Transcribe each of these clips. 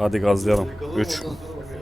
Hadi gazlayalım. Yakalım 3. ondan sonra bakalım.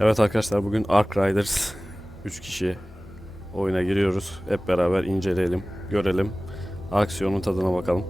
Evet arkadaşlar bugün Ark Riders 3 kişi oyuna giriyoruz. Hep beraber inceleyelim, görelim. Aksiyonun tadına bakalım.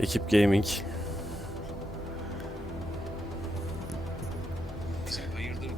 Ekip Gaming.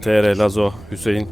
TR Lazo, Hüseyin,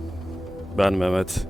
ben Mehmet,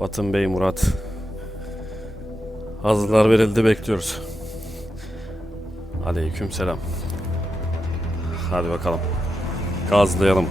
Batın Bey Murat. Hazırlar verildi bekliyoruz. Aleyküm selam. Hadi bakalım. Gazlayalım.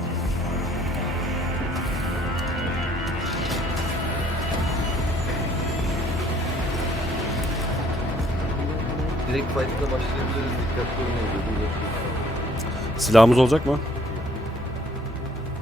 Direkt fight'la başlayabiliriz. Dikkatli olun. Silahımız olacak mı?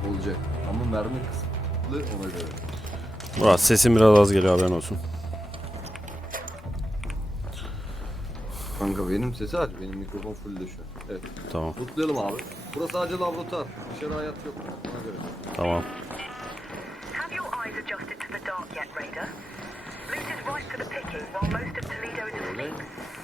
Olacak. Ama mermi kısıtlı ona göre. Murat sesim biraz az geliyor haberin olsun. Kanka benim sesi aç. Benim mikrofon full de şu an. Evet. Tamam Mutlayalım abi. Burası sadece laboratuvar. Dışarı hayat yok. Ona göre. tamam. Have your eyes adjusted to the dark yet, Raider? Loot is ripe for the picking while most of Toledo is asleep,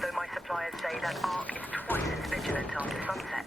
though my suppliers say that Ark is twice as vigilant after sunset.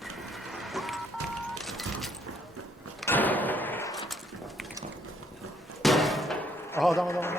Aha adam adam adam.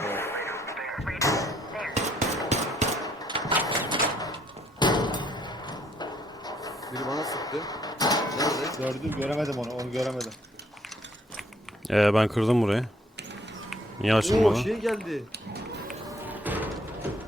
Raider, there. Sıktı. Nerede? Gördüm göremedim onu onu göremedim. Ee, ben kırdım burayı. Niye Oo açılmadı? şey geldi.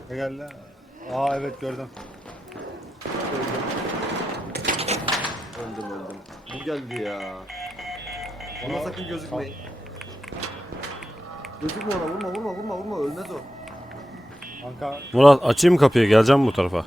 Ne geldi? Aa evet gördüm. Öldüm öldüm. Bu geldi ya. Ona Ona- sakın gözükmeyin. Gözükme ona vurma vurma vurma vurma ölmez o. Kanka Murat açayım kapıyı geleceğim bu tarafa.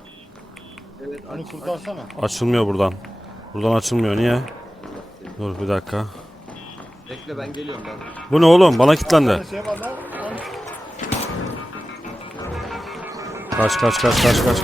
Evet onu aç, kurtarsana. Açılmıyor buradan. Buradan açılmıyor niye? Dur bir dakika. Bekle ben geliyorum ben. Bu ne oğlum? Bana kilitlendi. Kaç kaç kaç kaç kaç.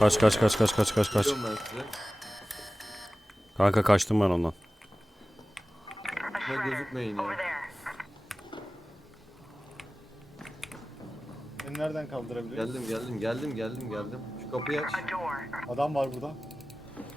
Kaç kaç kaç kaç kaç kaç kaç. Kanka kaçtım ben ondan. Ama gözükmeyin ya. Beni nereden kaldırabiliyor? Geldim geldim geldim geldim geldim. Şu kapıyı aç. Adam var burada.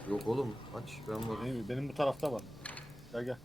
Yok oğlum aç ben varım. Benim, benim bu tarafta var. Gel gel.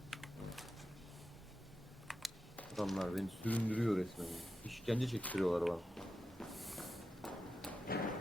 Adamlar beni süründürüyor resmen. İşkence çektiriyorlar bana.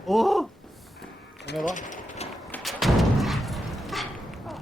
Oo! Bu ne lan?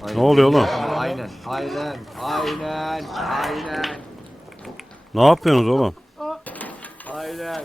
Aynen. Ne oluyor oğlum? Aynen, aynen, aynen, aynen, Ne yapıyorsunuz oğlum? aynen.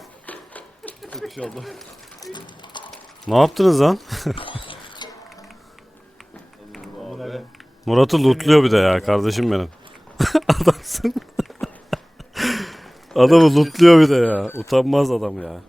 Çok şey oldu. Ne yaptınız lan? Murat'ı lootluyor bir de ya kardeşim benim. Adamsın. Adamı lootluyor bir de ya. Utanmaz adam ya.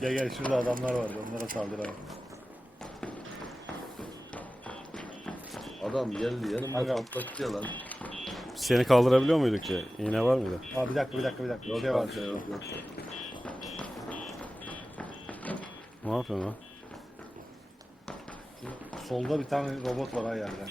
Gel gel şurada adamlar var. Onlara saldıralım. Adam geldi yanıma Aga. patlattı ya lan. Seni kaldırabiliyor muyduk ki? İğne var mıydı? Aa bir dakika bir dakika bir dakika. Bir şey var. kanka, yok, yok. Ne yapıyorsun lan? Solda bir tane robot var ha yerde.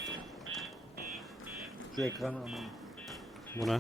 Şu ekranı Bu ne?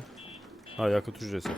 Ha yakıt hücresi.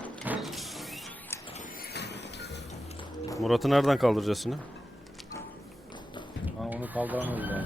Murat'ı nereden kaldıracağız şimdi? Ha onu kaldıramıyoruz yani.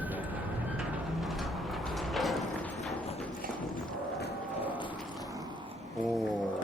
Oo.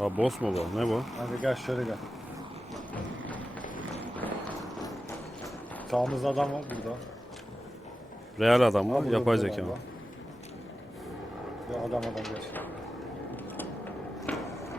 Aa boss mu bu? Ne bu? Hadi gel şöyle gel. Sağımızda adam var burada. Real adam burada, Yapay burada zeka galiba. Ya adam adam gel.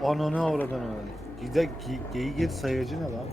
Ananı avradan öyle. Gide ge, geyik sayacı ne lan?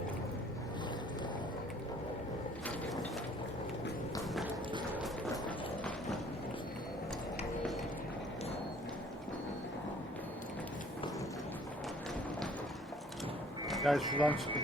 Gel şuradan çıkıp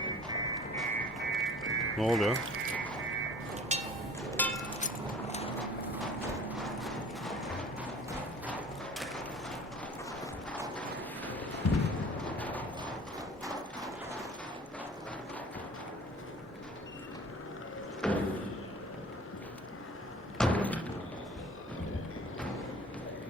Ne oluyor?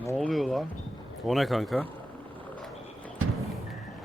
ne oluyor lan? O ne kanka?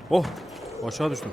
Oh! Aşağı düştüm.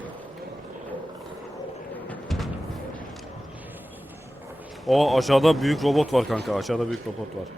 O aşağıda büyük robot var kanka. Aşağıda büyük robot var.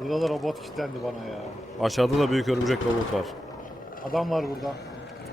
Burada da robot kilitlendi bana ya. Aşağıda da büyük örümcek robot var. Adam var burada.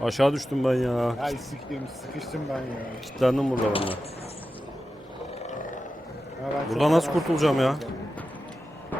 Aşağı düştüm ben ya. Ay sıkıştım, sıkıştım ben ya. Kilitlendim burada ben de. Ya ben Buradan çok nasıl kurtulacağım ya?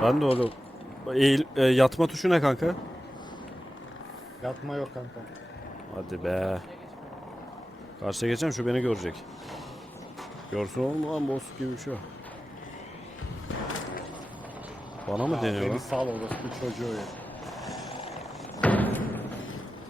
Ben de öyle. Eğil, e, yatma tuşu ne kanka? Yatma yok kanka. Hadi be. Karşıya geçeceğim şu beni görecek. Görsün oğlum lan boss gibi bir şey. Bana mı Aa, deniyor lan? Beni sal orası bu çocuğu ya.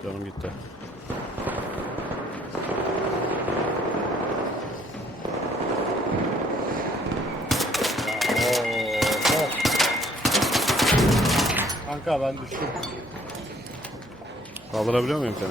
Canım gitti. Oh. Kanka ben düştüm. Kaldırabiliyor muyum seni?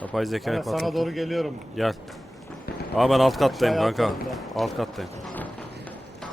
Yapay zekayı Kanka sana doğru geliyorum. Gel. Aa ben alt kattayım Aşağıya kanka. Alt kattayım.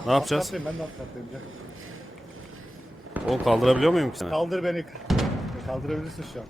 Ne yapacağız? Atlatayım, ben de atlatayım. Gel. Oğlum kaldırabiliyor muyum ki seni? Kaldır beni. Kaldırabilirsin şu an.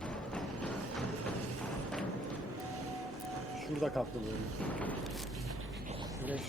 Şurada kalktı böyle.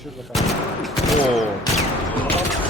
Şurada kalktı. Oo.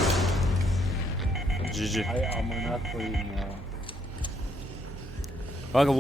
Cici. Ay amına koyayım ya. Kanka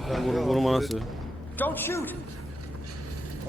kanka, vur, vurma nasıl? Don't shoot!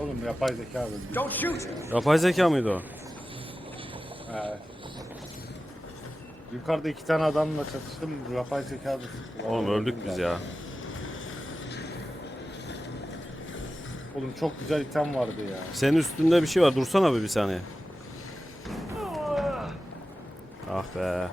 Oğlum yapay zeka böyle. Don't shoot! Yapay zeka mıydı o? Evet. Yukarıda iki tane adamla çatıştım. Yapay zeka da sıktı. Oğlum öldük biz ya. Oğlum çok güzel item vardı ya. Senin üstünde bir şey var. Dursana bir bir saniye. Ah be.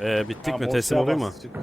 Ee, bittik Ha, mi? Teslim mı? yavaş çık.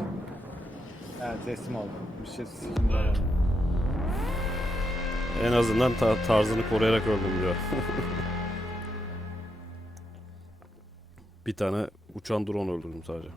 He teslim aldım. Bir şey sikim var. En azından ta- tarzını koruyarak öldüm diyor. bir tane uçan drone öldürdüm sadece.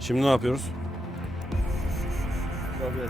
Şimdi ne yapıyoruz? Tabii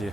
iyi.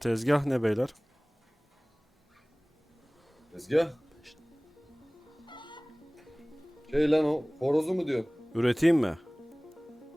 Tezgah ne beyler? Tezgah. Şey lan o horozu mu diyor? Üreteyim mi?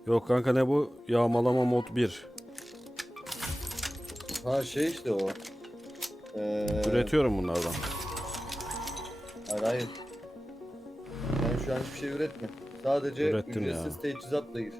Yok kanka ne bu? Yağmalama mod 1. Ha şey işte o. Ee, Üretiyorum bunlardan. Hayır hayır. Ben şu an hiçbir şey üretme. Sadece Ürettim ya. ücretsiz teçhizatla gir.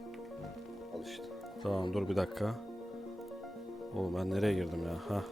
Al işte. Tamam dur bir dakika. Oğlum ben nereye girdim ya? Ha.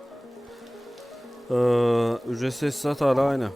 Ee, ücretsiz sat hala aynı.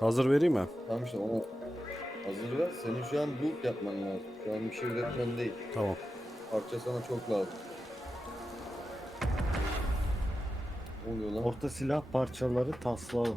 Hazır vereyim mi? Tamam işte onu hazır ver. Senin şu an loot yapman lazım. Şu an bir şey üretmen değil. Tamam. Parça sana çok lazım. Ne oluyor lan? Orta silah parçaları taslağı.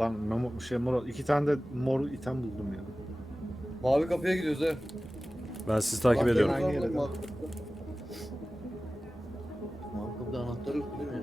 Lan memo, şey mor, iki tane de mor item buldum ya. Mavi kapıya gidiyoruz he. Ben sizi takip Bak, ediyorum. Aynı yere mavi kapı. Mavi kapıda anahtar yok değil mi.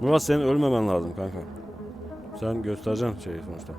Murat senin ölmemen lazım kanka. Sen göstereceksin şeyi sonuçta.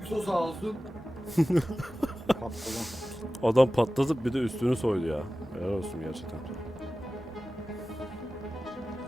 Yusuf sağ olsun. Patladım. Adam patlatıp bir de üstünü soydu ya. Helal olsun gerçekten.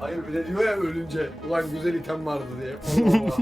Hayır bir de diyor ya ölünce. Ulan güzel item vardı diye. Allah Allah.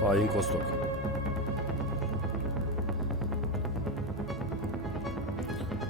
Hain Kostok.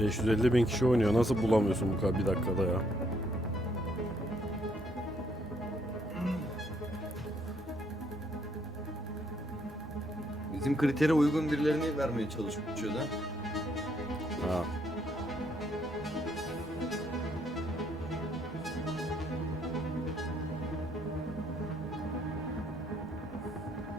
...550 bin kişi oynuyor. Nasıl bulamıyorsun bu kadar bir dakikada ya? Kritere uygun birilerini vermeye çalışıp uçuyor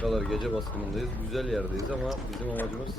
da. Ha. Kankalar gece baskınındayız. Güzel yerdeyiz ama bizim amacımız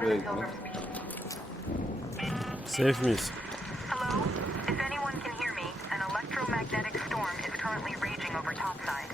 Silver good. Speed. Safe miyiz? Hello? If anyone can hear me, an electromagnetic storm is currently raging over topside.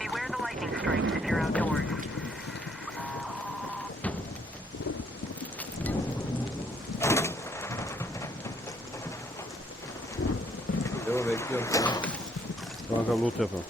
Beware the lightning strikes if you're outdoors. Devo bekliyorum. Kanka loot yapalım.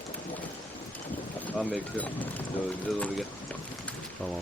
Tamam bekliyorum. Bize doğru gel. Tamam.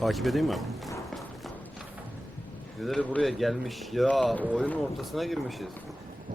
Takip edeyim mi? Birileri buraya gelmiş. Ya o oyunun ortasına girmişiz.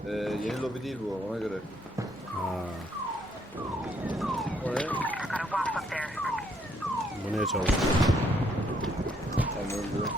Eee yeni lobi değil bu ona göre. Ha, O ne? Bu niye çalışıyor? Tam öldü.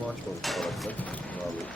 Maç olmuş salaklar. Ne yapıyor?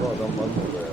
Bu adam var mı burada ya?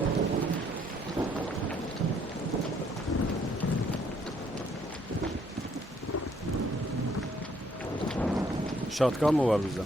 Şatkan mı var bizde?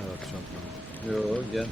Evet şatkan. Yo gel.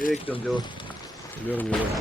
Nereye bekliyorsun Cevo? Biliyorum biliyorum.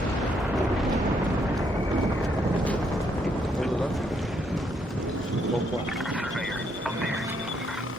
Ne oldu lan? Bomba.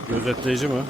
Gözetleyici mi?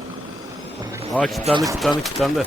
Aa kilitlendi kilitlendi kilitlendi.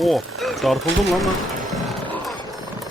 Oo çarpıldım lan ben.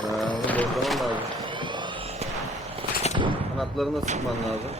Ha, onu bozman lazım. Kanatlarına sıkman lazım.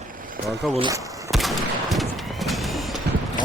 Kanka bunu.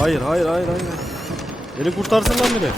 Hayır hayır hayır hayır. Beni kurtarsın lan biri.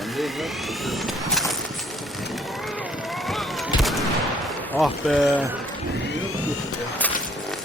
Ben değil lan. Ah be.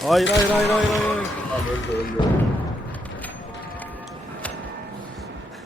Hayır hayır hayır hayır hayır. Tamam öldü öldü.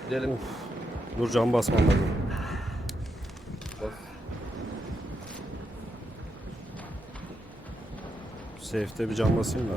Gidelim. Dur cam basmam lazım. Bas. Safe'de bir cam basayım da.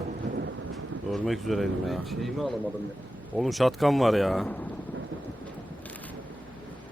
Ölmek üzereydim ya. Şeyimi alamadım ya. Oğlum şatkan var ya.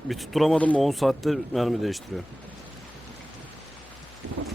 Bir tutturamadım mı 10 saatte mermi değiştiriyor.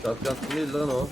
Shotgun değil lan o.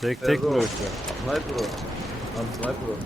Tek tek Ferro. vuruyor işte. Sniper o. Lan sniper o.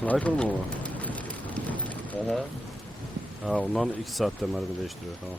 Sniper mı o? Aha. Ha ondan 2 saatte mermi değiştiriyor tamam.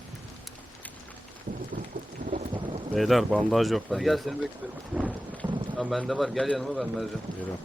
Beyler bandaj yok Hadi bende. gel seni bekliyorum. Tamam bende var gel yanıma ben vereceğim. Geliyorum.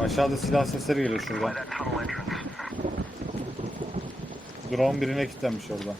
Aşağıda silah sesleri geliyor şuradan. Drone birine kilitlenmiş orada.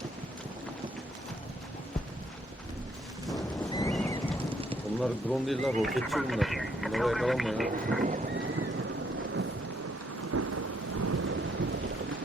Onlar drone değil lan roketçi bunlar. Bunlara yakalanma ya.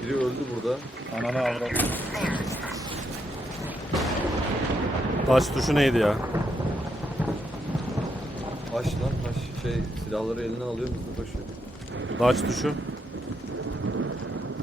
Biri öldü burada. Ananı avrat. Taş tuşu neydi ya? Haş lan haş. Şey silahları elinden alıyor hızlı koşuyor. Dodge tuşu.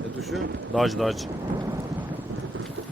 Ne tuşu? Dodge dodge.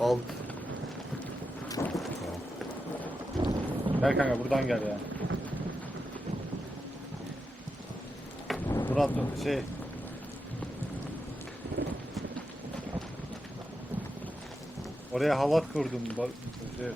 Alt. Gel kanka buradan gel ya. Murat şey Oraya halat kurdum. Bak, Şey,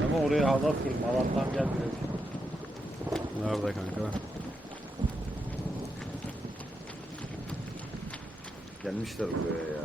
Memo ama oraya halat kurdum. Halattan gelmiyor. Nerede kanka? Gelmişler buraya ya.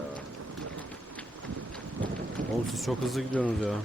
Oğlum siz çok hızlı gidiyorsunuz ya.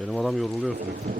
Benim adam yoruluyor sürekli.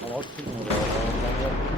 Halat kurdum oraya. Halattan gelmiyor.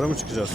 Yukarı mı çıkacağız?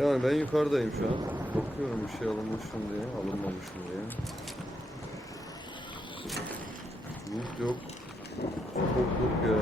Yani ben yukarıdayım şu an. Bakıyorum bir şey alınmış mı diye, alınmamış mı diye. Loot yok. Çok yok ya.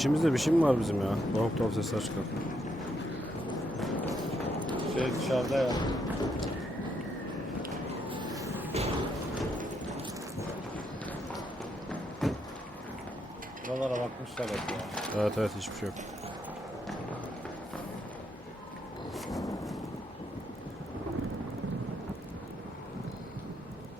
Peşimizde bir şey mi var bizim ya? Tuhaf tuhaf sesler çıkar. Şey dışarıda ya. Buralara bakmışlar hep ya. Evet evet hiçbir şey yok.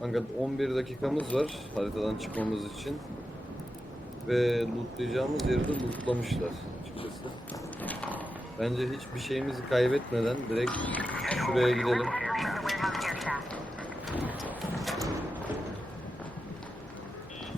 Kanka 11 dakikamız var haritadan çıkmamız için. Ve lootlayacağımız yeri de lootlamışlar açıkçası. Bence hiçbir şeyimizi kaybetmeden direkt şuraya gidelim.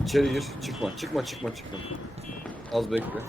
İçeri gir, çıkma, çıkma, çıkma, çıkma. Az bekle.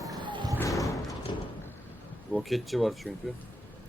Roketçi var çünkü.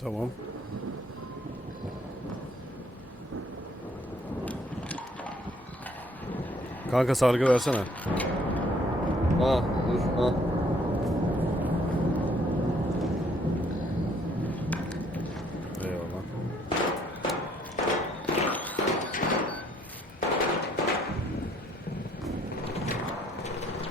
Tamam. Kanka sargı versene. Ha, dur, ha. Eyvallah.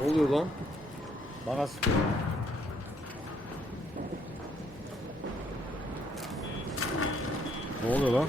Ne oluyor lan? Bana sıkıyor. Ne oluyor lan?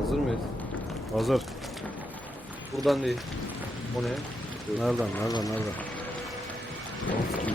Hazır mıyız? Hazır. Buradan değil. O ne? Dur. Nereden? Nereden? Nereden?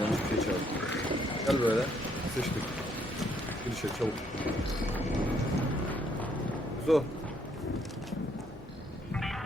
Yanlış bir şey çağırdım. Gel böyle. Sıçtık. Gir içeri çabuk. Zo.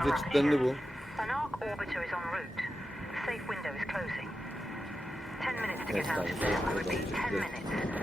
Bize kilitlendi bu. An arc orbiter is en route. Safe window is closing. Ten minutes to get out of there. I repeat, I- ten yes. minutes.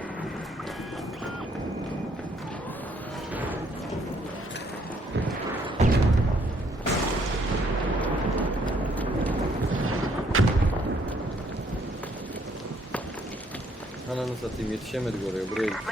Ananı satayım yetişemedik oraya. Buraya shaft.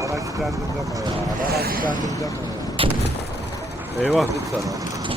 Bana kilitlendim deme ya. Bana kilitlendim deme ya. Eyvah. Dedik sana.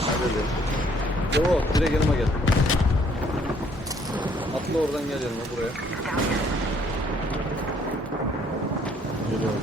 Hadi de. Yo direkt yanıma gel. Atla oradan gel yanıma buraya. Geliyorum.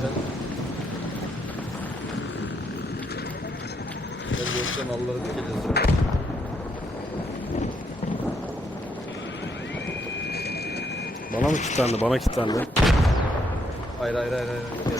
Sen... Yoksa nalları dikeceğiz. Bana mı kilitlendi? Bana kilitlendi. Hayır hayır hayır hayır. Gel.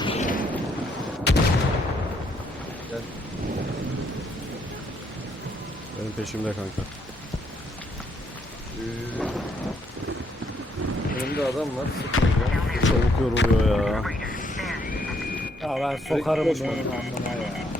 Gel. Benim peşimde kanka. Ee, Önümde adam var. Sıkmayacağım. Çabuk yoruluyor ya. Ya ben sokarım bunun amına ya.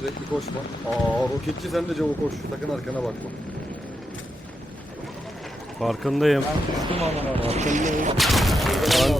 Sürekli koşma. Aa roketçi sen de çabuk koş. Sakın arkana bakma. Farkındayım. Ben düştüm amına bak.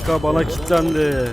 Kanka bana kilitlendi.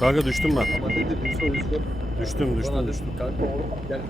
Kanka düştüm ben. Ama dedi Yusuf. Düştüm Bana düştüm dedi, düştüm. Kanka oğlum gel.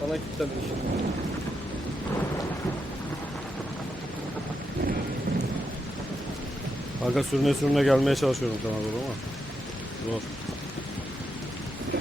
Sana kilitlenmiş. Kanka sürüne sürüne gelmeye çalışıyorum sana doğru ama. Zor.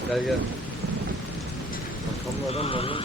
Gel gel. Arkamda adam var lan.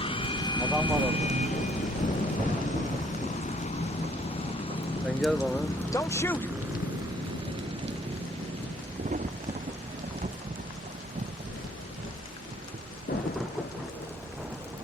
Adam var orada. gel bana. Don't shoot!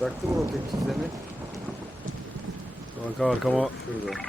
Bıraktı mı o tekçi seni? Kanka arkama Şurada.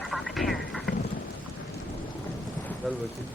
Gel bakayım.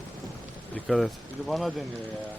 dikkat et. Biri bana deniyor ya.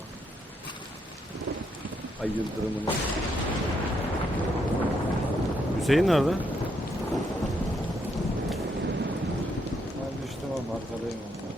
Ay yıldırımını. Hüseyin nerede? Ben düştüm ama arkadayım ondan.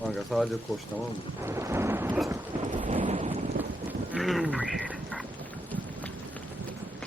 Kanka sadece koş tamam mı?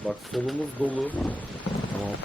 Bak solumuz dolu. Tamam.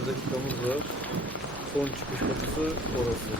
Bir dakikamız var. Son çıkış kapısı orası.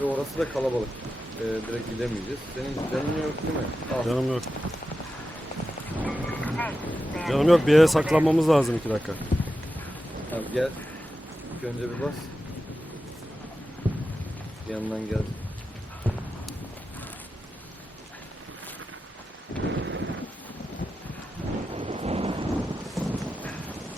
Ve orası da kalabalık. Ee, direkt gidemeyeceğiz. Senin canın yok değil mi? Al. Canım yok. Canım yok bir yere saklanmamız lazım iki dakika. Tamam gel. İlk önce bir bas. Yandan gel.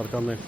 Arkandayım.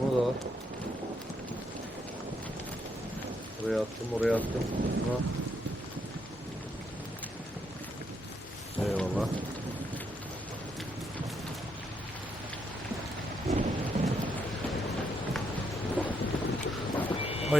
Bunu da al. Oraya attım, oraya attım. Ha. Eyvallah.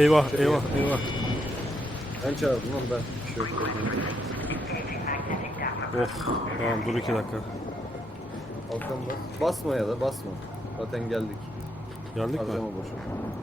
Eyvah eyvah eyvah. Ben çağırdım lan ben. Bir şey yok. Of tamam dur iki dakika. Bas. Basma ya da basma. Zaten geldik. Geldik mi? Harcama boşu.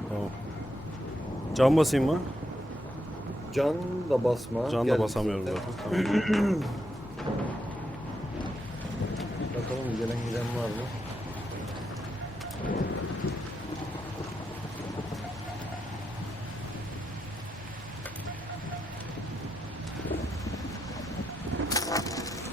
Tamam. Can basayım mı? Can da basma. Can da Geldik basamıyorum zaten. Bakalım gelen giden var mı?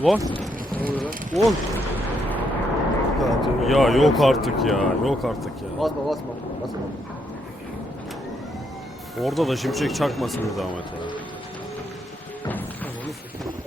Lan Ne oluyor lan? lan. Ya yok artık ya. Yok artık ya. Basma basma. Basma. Orada da şimşek çakmasın bir zahmet ya.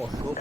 Oh, hop.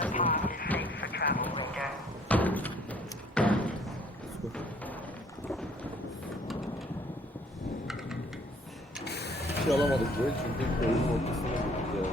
Bir şey alamadık böyle çünkü oyunun ortasına gittik ya.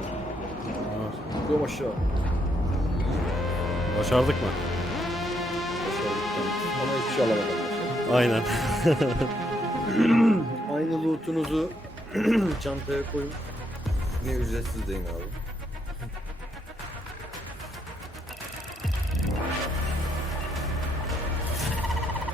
Çıkıyorum aşağı. Başardık mı? Gittim. Ama hiçbir şey alamadım. Aynen. Aynı lootunuzu çantaya koyun. Yine ücretsiz deyin abi.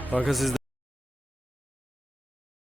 Kanka siz